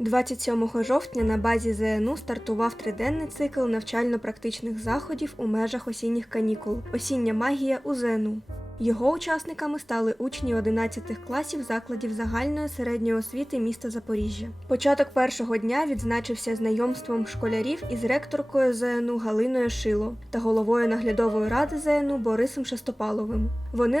27 жовтня на базі ЗНУ стартував триденний цикл навчально-практичних заходів у межах осінніх канікул Осіння магія у ЗНУ. Його учасниками стали учні 11 класів закладів загальної середньої освіти міста Запоріжжя. Початок першого дня відзначився знайомством школярів із ректоркою ЗНУ Галиною Шило та головою наглядової ради ЗНУ Борисом Шестопаловим. Вони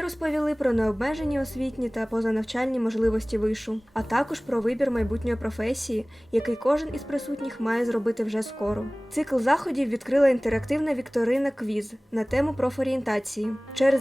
розповіли про необмежені освітні та позанавчальні можливості вишу, а також про вибір майбутньої професії, який кожен із присутніх має зробити вже скоро. Цикл заходів відкрила інтерактивна вікторина квіз на тему профорієнтації. Через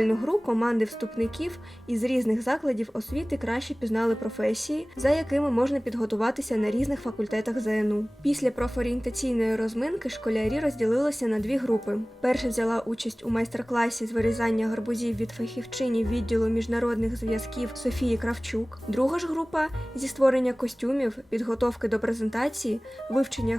інтелектуальну гру команди вступників із різних закладів освіти краще пізнали професії, за якими можна підготуватися на різних факультетах ЗНУ. Після профорієнтаційної розминки школярі розділилися на дві групи. Перша взяла участь у майстер-класі з вирізання гарбузів від фахівчині відділу міжнародних зв'язків Софії Кравчук. Друга ж група зі створення костюмів, підготовки до презентації, вивчення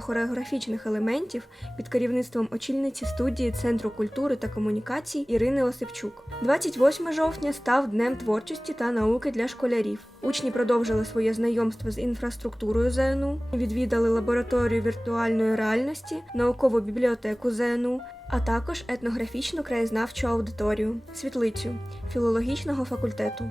хореографічних елементів під керівництвом очільниці студії Центру культури та комунікацій Ірини Осипчук. 28 жовтня став днем творчості та науки для школярів. Учні продовжили своє знайомство з інфраструктурою ЗНУ, відвідали лабораторію віртуальної реальності, наукову бібліотеку ЗНУ, а також етнографічну краєзнавчу аудиторію, світлицю філологічного факультету.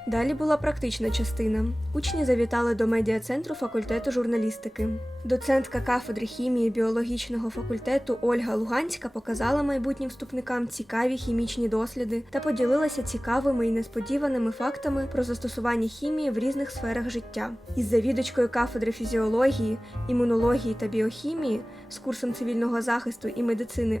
Далі була практична частина. Учні завітали до медіа-центру факультету журналістики. Доцентка кафедри хімії біологічного факультету Ольга Луганська показала майбутнім вступникам цікаві хімічні досліди та поділилася цікавими і несподіваними фактами про застосування хімії в різних сферах життя. Із завідувачкою кафедри фізіології, імунології та біохімії з курсом цивільного захисту і медицини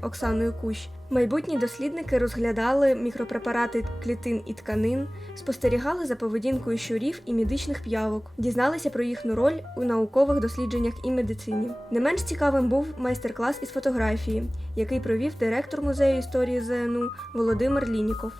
Оксаною Кущ майбутні дослідники розглядали мікропрепарати клітин і тканин, спостерігали за поведінкою щурів і медичних п'явок, дізналися про їхню роль у наукових дослідженнях і медицині. Не менш цікавим був майстер-клас із фотографії, який провів директор музею історії ЗНУ Володимир Лініков.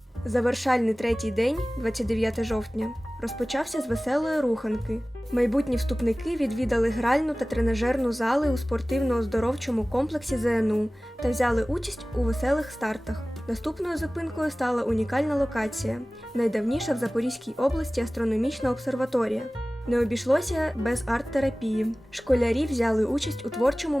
Завершальний третій день, 29 жовтня, розпочався з веселої руханки. Майбутні вступники відвідали гральну та тренажерну зали у спортивно-оздоровчому комплексі ЗНУ та взяли участь у веселих стартах. Наступною зупинкою стала унікальна локація найдавніша в Запорізькій області астрономічна обсерваторія. Не обійшлося без арт-терапії. Школярі взяли участь у творчому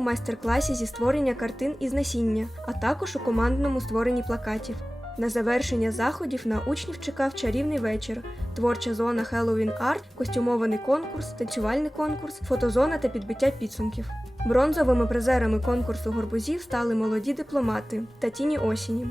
майстер-класі зі створення картин із насіння, а також у командному створенні плакатів. На завершення заходів на учнів чекав чарівний вечір, творча зона Halloween Art, костюмований конкурс, танцювальний конкурс, фотозона та підбиття підсумків. Бронзовими призерами конкурсу горбузів стали молоді дипломати та тіні осені,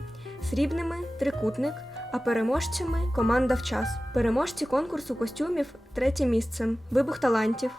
срібними трикутник, а переможцями команда в час. Переможці конкурсу костюмів третє місце вибух талантів,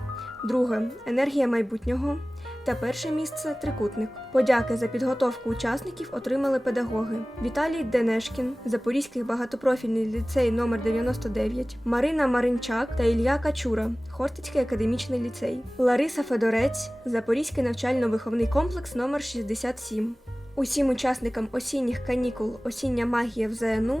друге енергія майбутнього. Та перше місце трикутник. Подяки за підготовку учасників отримали педагоги Віталій Денешкін, Запорізький багатопрофільний ліцей номер 99 Марина Маринчак та Ілля Качура, Хортицький академічний ліцей, Лариса Федорець, Запорізький навчально-виховний комплекс номер 67 Усім учасникам осінніх канікул Осіння магія в ЗНУ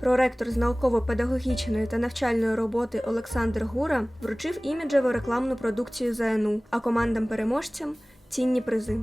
Проректор з науково-педагогічної та навчальної роботи Олександр Гура вручив іміджеву рекламну продукцію ЗНУ, а командам-переможцям цінні призи.